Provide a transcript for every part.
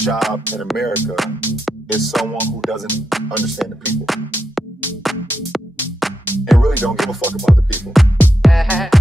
job in America is someone who doesn't understand the people and really don't give a fuck about the people.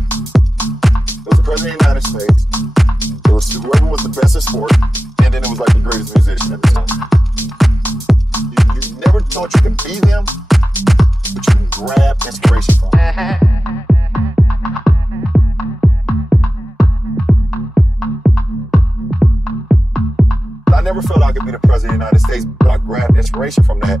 never felt I could be the president of the United States, but I grabbed inspiration from that.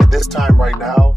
At this time right now,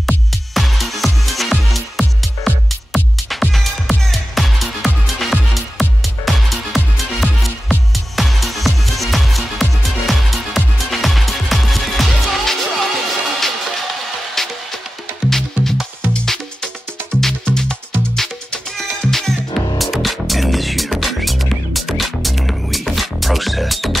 process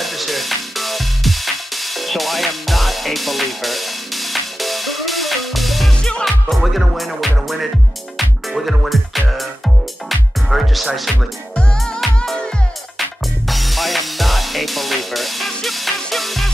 adversary. So I am not a believer. But we're going to win and we're going to win it. We're going to win it uh, very decisively. I am not a believer.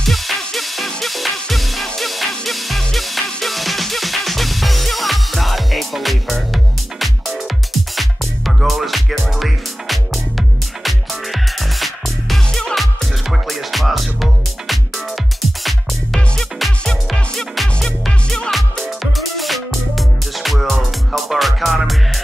Help our economy.